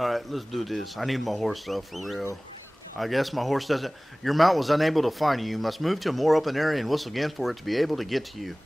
Alright, let's do this. I need my horse though, for real. I guess my horse doesn't... Your mount was unable to find you. You must move to a more open area and whistle again for it to be able to get to you.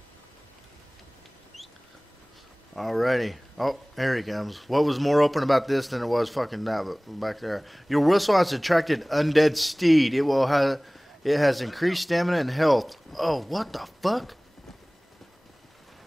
Alrighty. Oh, here he comes. What was more open about this than it was fucking that back there? Your whistle has attracted undead steed. It will have... It has increased stamina and health. Oh, what the fuck?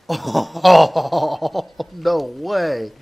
Oh, no way.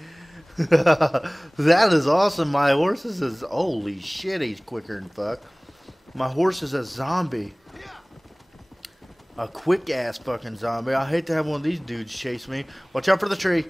that is awesome. My horse is as holy shit. He's quicker than fuck. My horse is a zombie. A quick ass fucking zombie. I hate to have one of these dudes chase me. Watch out for the tree.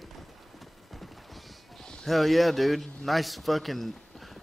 Hell yeah, dude. Nice fucking.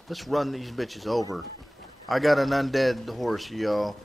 Let's run these bitches over. I got an undead horse, y'all.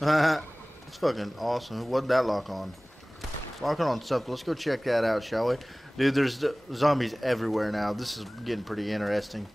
it's fucking awesome. What that lock on? Walking on something. Let's go check that out, shall we? Dude, there's zombies everywhere now. This is getting pretty interesting.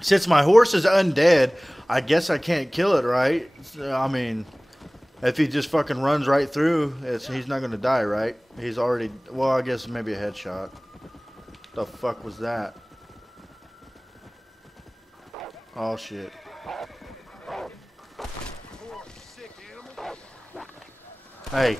Since my horse is undead, I guess I can't kill it, right? I mean, if he just fucking runs right through, he's not going to die, right? He's already... Well, I guess maybe a headshot. The fuck was that? Oh, shit. Hey,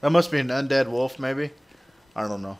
that must be an undead wolf, maybe. I don't know.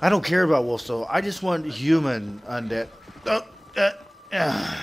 I don't care about wolves, though. I just want human undead. Uh, uh, uh.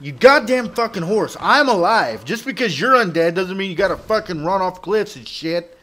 You goddamn fucking horse. I'm alive. Just because you're undead doesn't mean you gotta fucking run off cliffs and shit.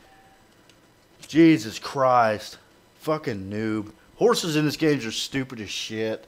Jesus Christ. Fucking noob. Horses in this game are stupid as shit.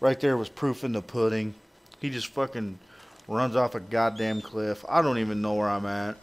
Right there was proof in the pudding. He just fucking runs off a goddamn cliff. I don't even know where I'm at.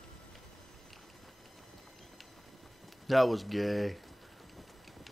That was gay.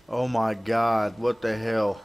Oh my god, what the hell?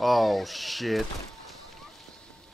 Oh shit.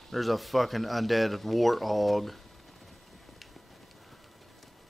There's a fucking undead warthog.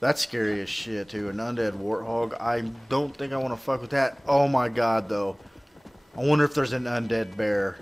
That's scary as shit too. An undead warthog. I don't think I want to fuck with that. Oh my god though. I wonder if there's an undead bear.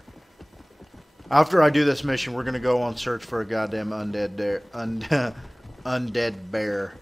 After I do this mission, we're gonna go on search for a goddamn undead bear. Un undead bear.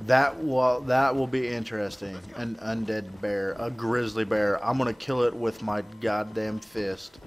That will that will be interesting. An undead bear, a grizzly bear. I'm gonna kill it with my goddamn fist.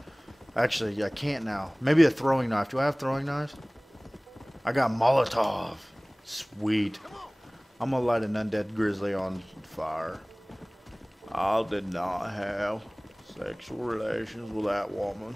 Actually, I can't now. Maybe a throwing knife. Do I have throwing knives? I got Molotov. Sweet. I'm gonna light an undead grizzly on fire. I did not have sexual relations with that woman.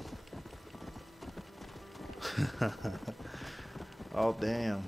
oh damn.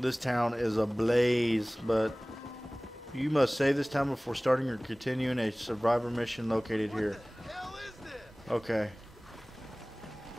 This town is ablaze, but you must save this town before starting or continuing a survivor mission located here. Okay.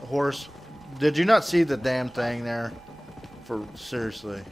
Horse, did you not see the damn thing there? For seriously.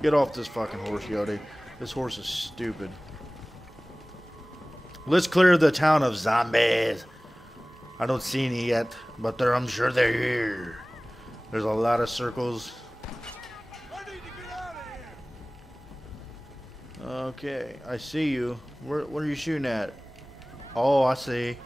Get off this fucking horse, Yodi. This horse is stupid. Let's clear the town of zombies. I don't see any yet, but I'm sure they're here. There's a lot of circles Okay, I see you. Where, what are you shooting at? Oh, I see.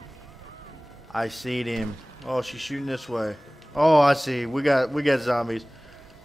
I see him. Oh, she's shooting this way. Oh, I see. We got we got zombies.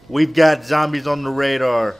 We've got zombies on the radar.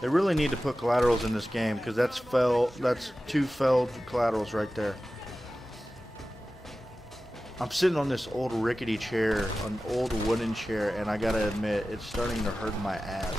They really need to put collaterals in this game because that's fell. That's two failed collaterals right there. I'm sitting on this old rickety chair, an old wooden chair, and I gotta admit, it's starting to hurt my ass.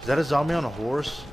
Is that a zombie on a horse?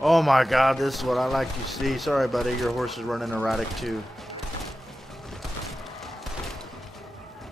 Oh my god, this is what I like to see. Sorry, buddy, your horse is running erratic too.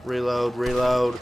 Reload, reload.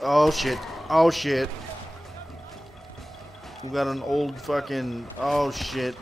Oh shit, oh shit. We got an old fucking, oh shit,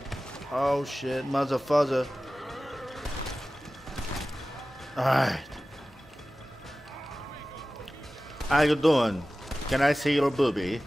oh shit, muzza fuzza. Alright. How you doing? Can I see your booby?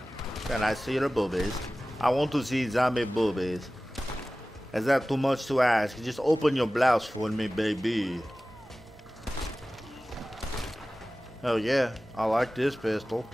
Can I see your boobies? I want to see zombie boobies. Is that too much to ask? Just open your blouse for me, baby. Oh yeah, I like this pistol.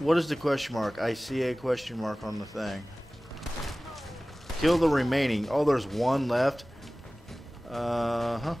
What is the question mark? I see a question mark on the thing. Kill the remaining. Oh, there's one left. Uh-huh.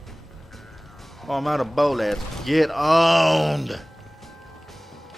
Oh, I'm out of bullets. Get owned.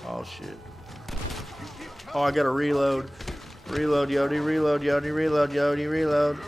Oh, shit. Oh, I gotta reload. Reload, Yodi, reload, Yodi, reload, Yodi, reload.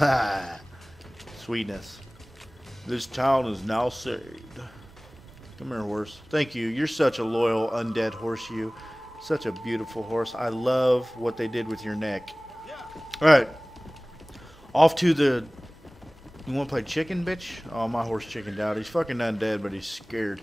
Sweetness. This town is now saved. Come here, horse. Thank you. You're such a loyal undead horse, you. Such a beautiful horse. I love what they did with your neck. Alright. Off to the... You want to play chicken, bitch? Oh, my horse chickened out. He's fucking undead, but he's scared.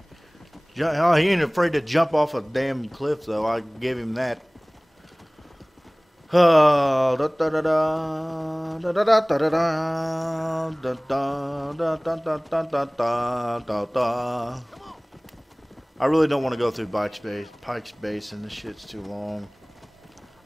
Oh, he ain't afraid to jump off a damn cliff, though. I gave him that. I really don't want to go through Pike's Base, Pike's Basin. This shit's too long.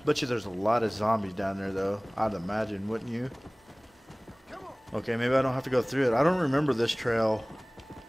Bet you there's a lot of zombies down there, though. I'd imagine, wouldn't you? Okay, maybe I don't have to go through it. I don't remember this trail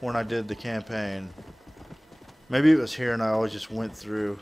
when I did the campaign. Maybe it was here and I always just went through.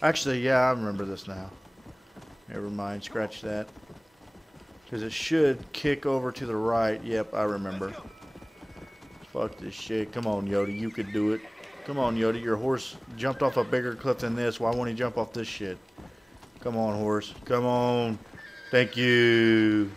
Actually, yeah, I remember this now. Never mind, scratch that. Because it should kick over to the right. Yep, I remember. Fuck this shit. Come on, Yoda, you could do it. Come on, Yoda, your horse jumped off a bigger cliff than this. Why won't he jump off this shit? Come on, horse. Come on. Thank you.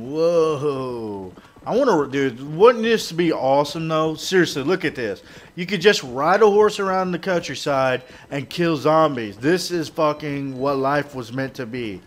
Whoa. I want to, dude, wouldn't this be awesome though? Seriously, look at this. You could just ride a horse around the countryside and kill zombies. This is fucking what life was meant to be.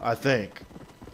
I think.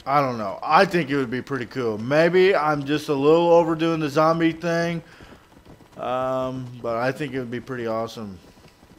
I don't know. I think it would be pretty cool. Maybe I'm just a little overdoing the zombie thing. Um, but I think it would be pretty awesome.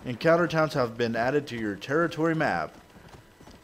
Encounter towns have been added to your territory map.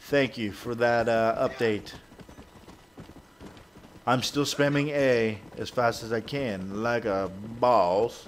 Thank you for that uh, update. I'm still spamming A as fast as I can, like a boss.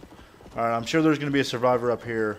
Alright, I'm sure there's going to be a survivor up here.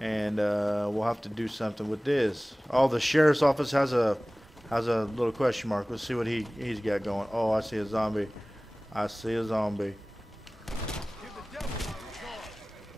And uh, we'll have to do something with this. Oh, the sheriff's office has a has a little question mark. Let's see what he, he's got going. Oh, I see a zombie. I see a zombie.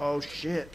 Oh, shit.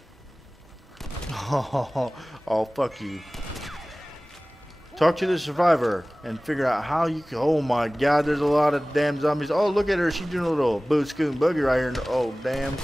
Oh, oh, fuck you. Talk to the survivor and figure out how you can. Oh my god, there's a lot of damn zombies. Oh, look at her. She's doing a little boo scoon boogie right here. Oh, damn.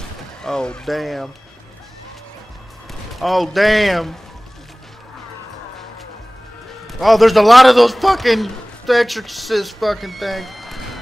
Oh, damn. Oh, damn. Oh, there's a lot of those fucking exorcist fucking things.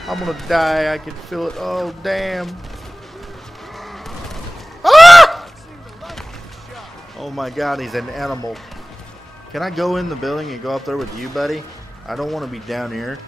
I'm gonna die. I can feel it. Oh, damn. Ah! Oh my god, he's an animal. Can I go in the building and go up there with you, buddy? I don't want to be down here.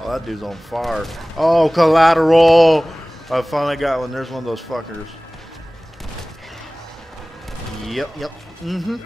Oh, that dude's on fire. Oh, collateral! I finally got one. There's one of those fuckers. Yep, yep. Mm-hmm.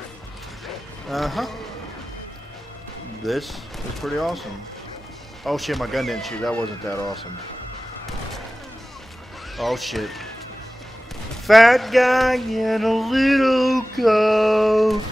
Uh-huh. This is pretty awesome. Oh shit, my gun didn't shoot. That wasn't that awesome. Oh shit. Fat guy in a little coat.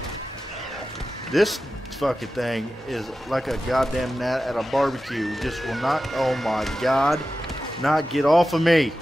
This fucking thing is like a goddamn gnat at a barbecue. Just will not, oh my god, not get off of me.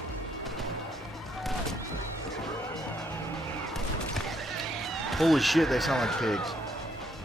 Holy shit, they sound like pigs.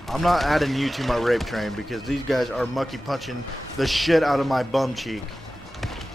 I'm not adding you to my rape train because these guys are mucky punching the shit out of my bum cheek.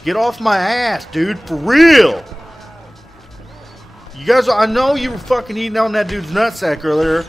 Get off my ass, dude, for real. You guys, I know you were fucking eating on that dude's nutsack earlier,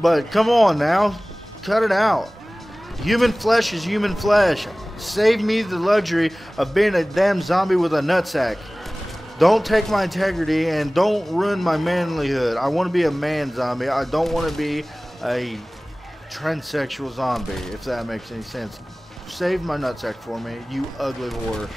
but come on now. Cut it out. Human flesh is human flesh. Save me the luxury of being a damn zombie with a nutsack. Don't take my integrity and don't ruin my manlyhood. I want to be a man zombie. I don't want to be a transsexual zombie, if that makes any sense. Save my nutsack for me, you ugly whore.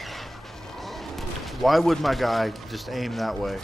Why would my guy just aim that way?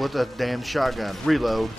With a damn shotgun. Reload.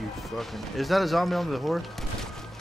You fucking... Is that a zombie on the horse?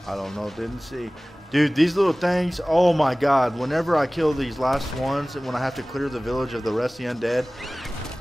I don't know. Didn't see. Dude, these little things, oh my god. Whenever I kill these last ones, and when I have to clear the village of the rest of the undead,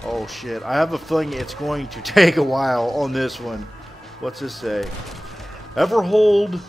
oh shit. I have a feeling it's going to take a while on this one. What's this say? Ever hold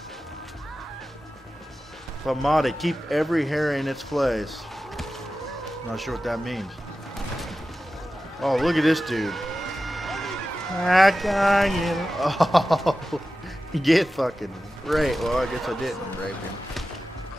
Pamada, keep every hair in its place. Not sure what that means. Oh, look at this dude. Oh, Get fucking raped. Well, I guess I didn't rape him.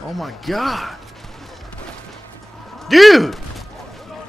Oh my god. Dude!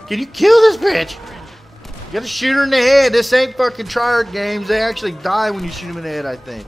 Can you kill this bitch? You gotta shoot her in the head. This ain't fucking Treyarch games. They actually die when you shoot them in the head, I think.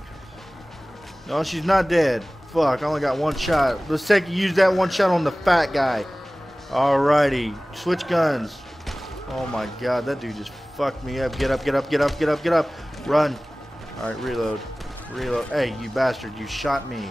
No, she's not dead. Fuck, I only got one shot. Let's take use that one shot on the fat guy. Alrighty. Switch guns. Oh my god, that dude just fucked me up. Get up, get up, get up, get up, get up. Run. Alright, reload. Reload. Hey, you bastard, you shot me.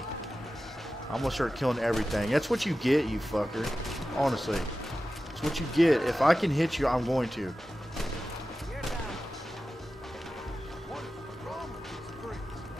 I'm gonna start killing everything. That's what you get, you fucker. Honestly. That's what you get. If I can hit you, I'm going to.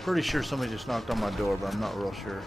Pretty sure somebody just knocked on my door, but I'm not real sure.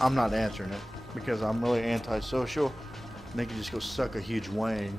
I'm not answering it because I'm really antisocial. And they can just go suck a huge wang.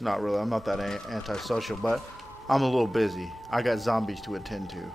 Not really. I'm not that antisocial, but I'm a little busy. I got zombies to attend to.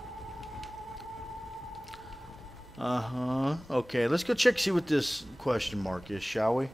Uh-huh. Okay, let's go check see what this question mark is, shall we?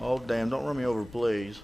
Oh, damn. Don't run me over, please.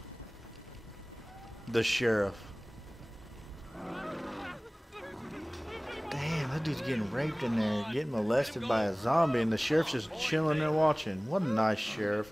The sheriff. Damn, that dude's getting raped in there, getting molested by a zombie, and the sheriff's just chilling there watching. What a nice sheriff.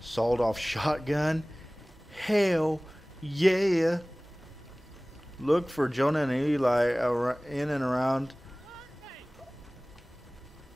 Sawed off shotgun. Hell yeah. Look for Jonah and Eli in and around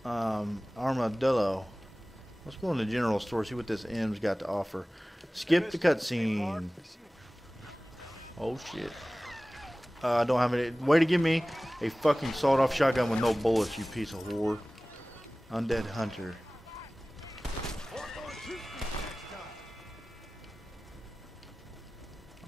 um, Armadillo. Let's go in the general store, see what this M's got to offer. Skip the cutscene. Oh shit. Uh, I don't have any. Way to give me a fucking sawed-off shotgun with no bullets, you piece of whore. Undead hunter.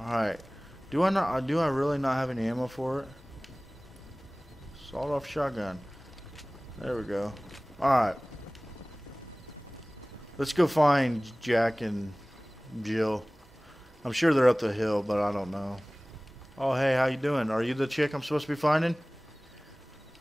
All right. Do I not? Do I really not have any ammo for it? Sawed-off shotgun. There we go. All right. Let's go find Jack and Jill. I'm sure they're up the hill, but I don't know. Oh, hey, how you doing? Are you the chick I'm supposed to be finding?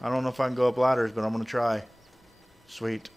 I don't know if I can go up ladders, but I'm going to try. Sweet.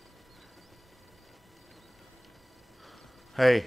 Hey,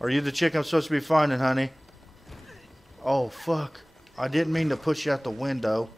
are you the chick I'm supposed to be finding, honey? Oh, fuck. I didn't mean to push you out the window.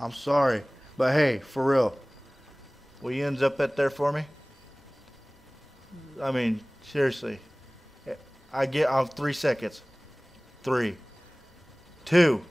I'm sorry. But hey, for real. Will you ends up at there for me? I mean, seriously. I get off three seconds. Three. Two.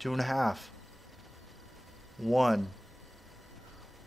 Two and a half. One.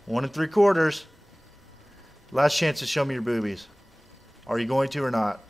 One and three quarters. Last chance to show me your boobies. Are you going to or not?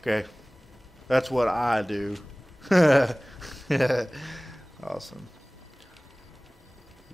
Okay. That's what I do. awesome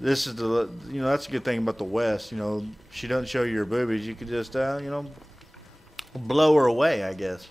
this is the you know that's a good thing about the West. You know, she doesn't show you her boobies. You could just uh, you know blow her away. I guess.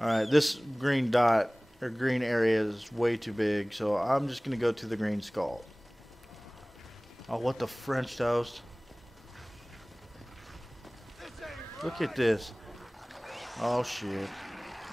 All right, this green dot or green area is way too big, so I'm just gonna go to the green skull. Oh, what the French toast? Look at this. Oh shit.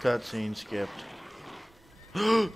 Cutscene skipped.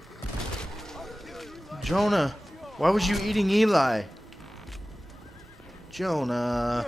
Jonah. Why was you eating Eli? Jonah.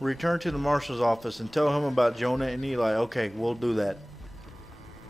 Return to the marshal's office and tell him about Jonah and Eli. Okay, we'll do that.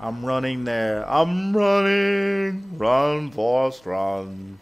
I'm running there. I'm running. Run, Forrest, run.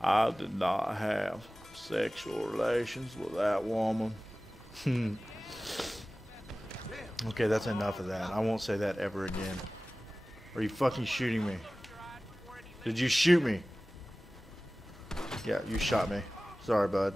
I did not have sexual relations with that woman. Hmm. Okay, that's enough of that. I won't say that ever again. Are you fucking shooting me? Did you shoot me? Yeah, you shot me. Sorry, bud.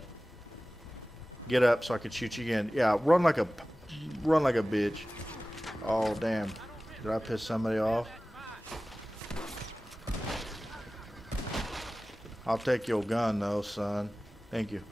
Get up so I can shoot you again. Yeah, run like a run like a bitch. Oh damn. Did I piss somebody off? I'll take your gun though, son. Thank you.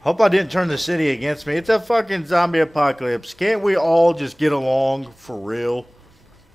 Hope I didn't turn the city against me. It's a fucking zombie apocalypse. Can't we all just get along for real?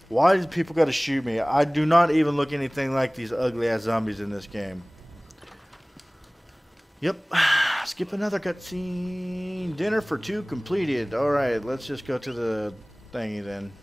Why do people got to shoot me? I do not even look anything like these ugly ass zombies in this game. Yep. Skip another cutscene. Dinner for two completed. Alright, let's just go to the thingy then.